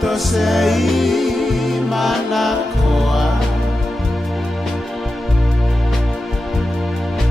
το σε ακόα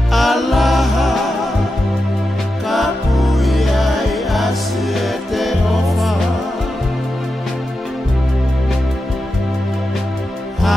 αλλά κάπου η άση όφα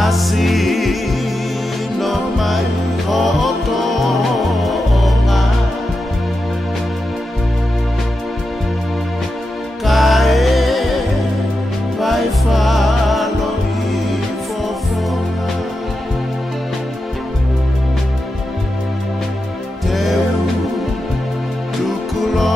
άση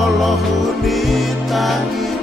Allah unitangi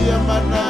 Siamana.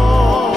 amor.